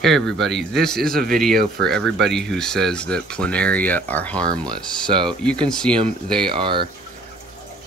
Hey everybody, this is a video for everybody who says that planaria are harmless. So you can see them, they are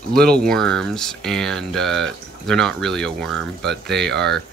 little worms and uh, they're not really a worm, but they are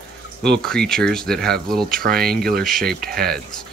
little creatures that have little triangular shaped heads.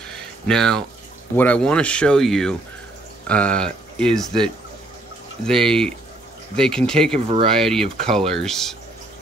Now, what I want to show you uh, is that they they can take a variety of colors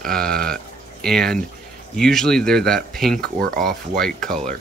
uh, and Usually they're that pink or off-white color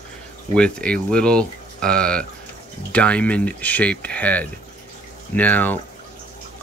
with a little uh, diamond-shaped head. Now,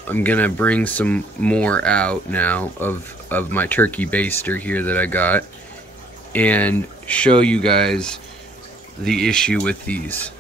I'm gonna bring some more out now of, of my turkey baster here that I got and show you guys the issue with these.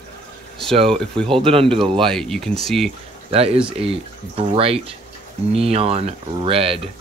So if we hold it under the light, you can see that is a bright neon red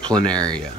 planaria.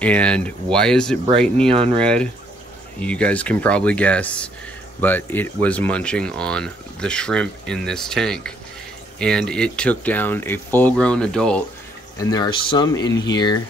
And why is it bright neon red? You guys can probably guess, but it was munching on the shrimp in this tank. And it took down a full grown adult, and there are some in here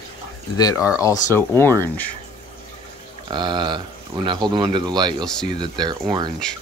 that are also orange. Uh, when I hold them under the light, you'll see that they're orange.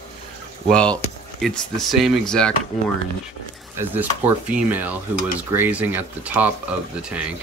Well, it's the same exact orange as this poor female who was grazing at the top of the tank.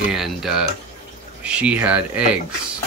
And uh, she had eggs.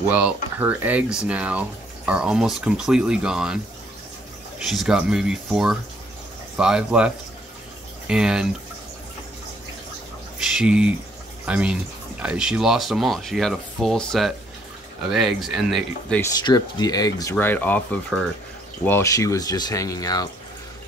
Well, her eggs now are almost completely gone. She's got maybe four, five left. And she, I mean, she lost them all. She had a full set of eggs and they, they stripped the eggs right off of her while she was just hanging out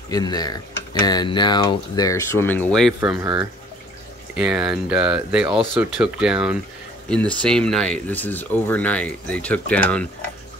in there. And now they're swimming away from her. And uh, they also took down in the same night, this is overnight, they took down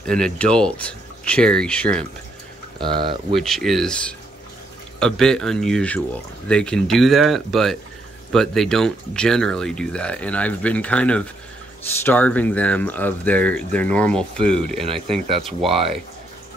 an adult cherry shrimp, uh, which is a bit unusual. They can do that, but but they don't generally do that. And I've been kind of starving them of their their normal food, and I think that's why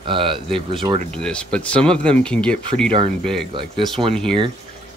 uh, they've resorted to this. But some of them can get pretty darn big. Like this one here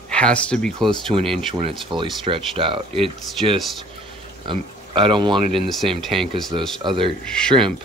has to be close to an inch when it's fully stretched out. It's just um, I don't want it in the same tank as those other shrimp.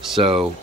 So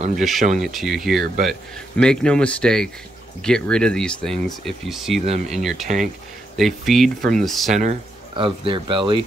I'm just showing it to you here. But make no mistake, get rid of these things if you see them in your tank. They feed from the center of their belly,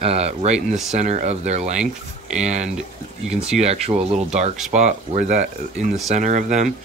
uh, right in the center of their length. And you can see the actual little dark spot where that in the center of them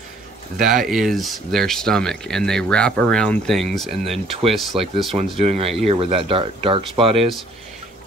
that is their stomach. And they wrap around things and then twist like this one's doing right here where that dark, dark spot is.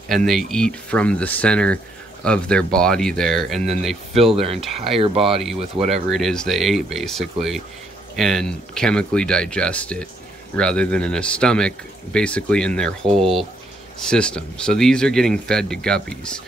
And they eat from the center of their body there. And then they fill their entire body with whatever it is they ate basically and chemically digest it rather than in a stomach basically in their whole system. So these are getting fed to guppies.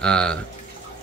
Uh,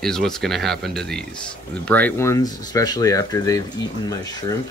is what's to happen to these. The bright ones, especially after they've eaten my shrimp,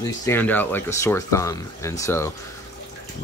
they stand out like a sore thumb. And so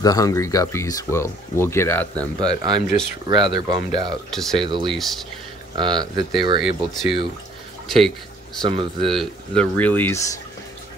the hungry guppies will, will get at them. But I'm just rather bummed out, to say the least, uh, that they were able to take some of the, the reallys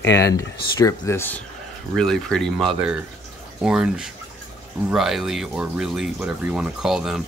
and strip this really pretty mother, orange Riley, or really, whatever you want to call them,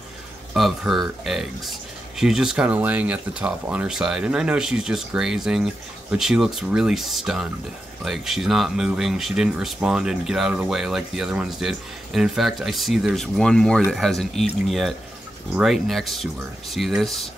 of her eggs. She's just kind of laying at the top on her side. And I know she's just grazing, but she looks really stunned. Like, she's not moving. She didn't respond and get out of the way like the other ones did. And in fact, I see there's one more that hasn't eaten yet right next to her. See this?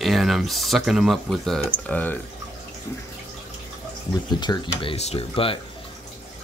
And I'm sucking them up with a, a with the turkey baster. But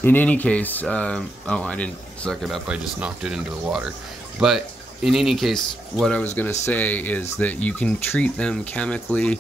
in any case, um, oh, I didn't suck it up. I just knocked it into the water. But in any case, what I was going to say is that you can treat them chemically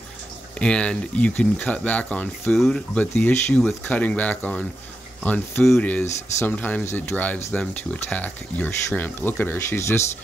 and you can cut back on food, but the issue with cutting back on on food is sometimes it drives them to attack your shrimp. Look at her; she's just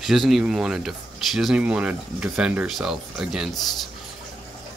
she doesn't even want to she doesn't even want to defend herself against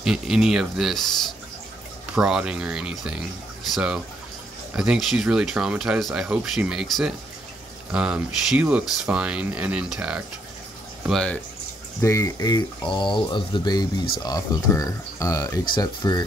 any of this prodding or anything. So I think she's really traumatized. I hope she makes it um, she looks fine and intact, but they ate all of the babies off of her, uh, except for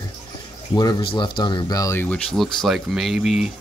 whatever's left on her belly, which looks like maybe,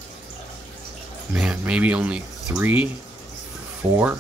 man, maybe only three, four.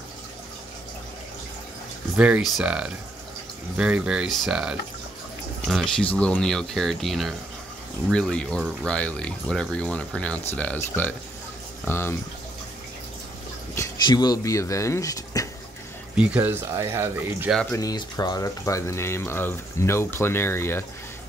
Very sad. Very, very sad. Uh, she's a little Neocaridina, really, or Riley, whatever you want to pronounce it as, but um, she will be avenged because I have a Japanese product by the name of No Planaria,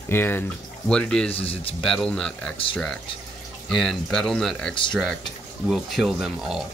and what it is is it's betel nut extract, and betel nut extract will kill them all.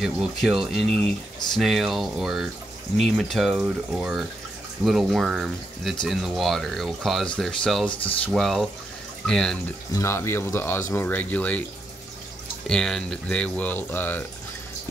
It will kill any snail or nematode or little worm that's in the water. It will cause their cells to swell and not be able to osmoregulate, and they will uh,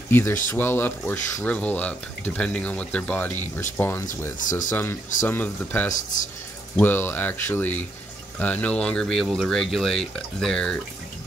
either swell up or shrivel up depending on what their body responds with. So some some of the pests will actually uh, no longer be able to regulate their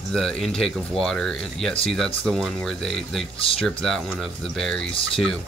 the intake of water. And yet, see, that's the one where they they strip that one of the berries too.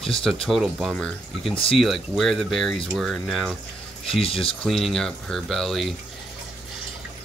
Just a total bummer. You can see like where the berries were, and now she's just cleaning up her belly.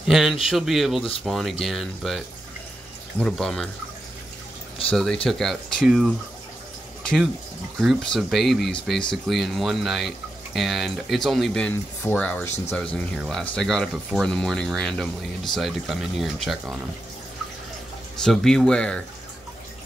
And she'll be able to spawn again, but what a bummer. So they took out two two groups of babies basically in one night and it's only been four hours since I was in here last. I got up at four in the morning randomly and decided to come in here and check on them. So beware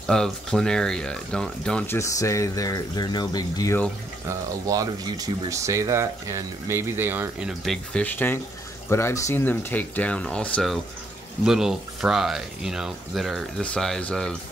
of planaria. Don't don't just say they're they're no big deal. Uh, a lot of YouTubers say that, and maybe they aren't in a big fish tank, but I've seen them take down also little fry, you know, that are the size of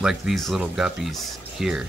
like these little guppies here.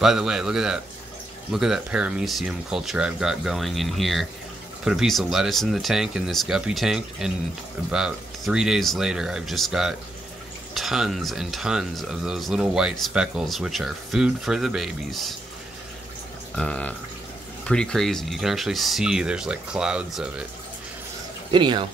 By the way, look at that. Look at that paramecium culture I've got going in here. Put a piece of lettuce in the tank in this guppy tank, and about three days later, I've just got tons and tons of those little white speckles, which are food for the babies. Uh, pretty crazy. You can actually see there's like clouds of it. Anyhow,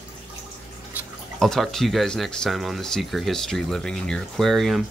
I'll talk to you guys next time on the secret history living in your aquarium.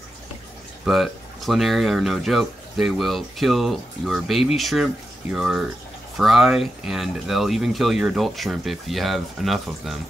But planaria are no joke. They will kill your baby shrimp, your fry, and they'll even kill your adult shrimp if you have enough of them.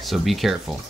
So be careful.